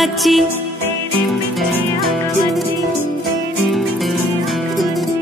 बाची।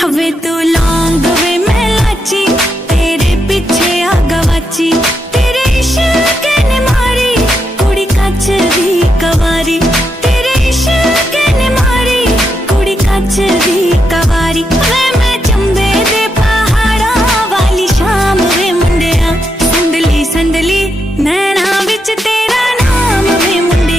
हवे तो